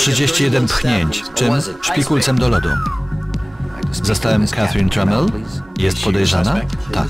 31 pchnięć. Czym? Szpikulcem do lodu. Zastałem Catherine Trammell. Jest podejrzana? Tak.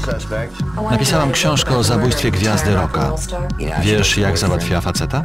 Napisałam książkę o zabójstwie gwiazdy rocka. Wiesz, jak załatwiła faceta?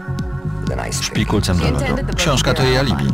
Szpikulcem do lodu. Książka to jej alibi.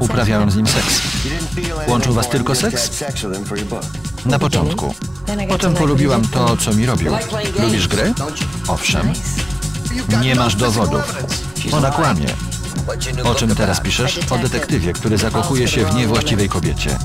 Uprawiałem z nim seks. Łączył was tylko seks? Na początku. Potem polubiłam to, co mi robił. Lubisz gry? Owszem. Nie masz dowodów. Ona kłamie. O czym teraz piszesz? O detektywie, który zakochuje się w niewłaściwej kobiecie.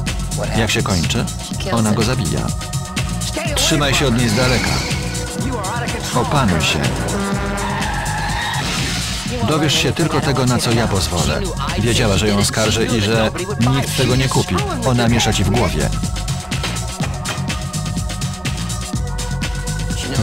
Jak się kończy? Ona go zabija. Trzymaj się od niej z daleka. Opanuj się. Dowiesz się tylko tego, na co ja pozwolę. Wiedziała, że ją skarżę i że nikt tego nie kupi. Ona miesza ci w głowie.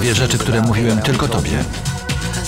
Wie rzeczy, które mówiłem tylko tobie.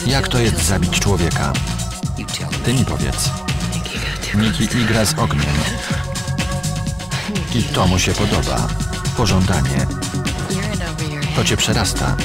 Jak to jest zabić człowieka? Ty mi powiedz. Niki igra z ogniem. I to mu się podoba. Pożądanie. To cię przerasta.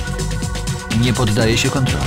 Nie poddaje się kontroli.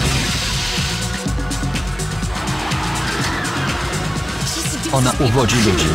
Ona uwodzi ludzi.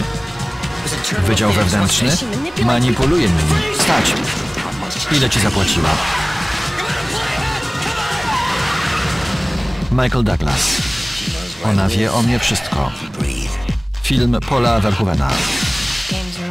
Wydział wewnętrzny manipuluje nimi. Stać! Ile ci zapłaciła? Michael Douglas. Ona wie o mnie wszystko. Film Paula Verhoevena.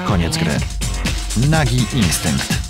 Koniec gry. Nagi instynkt.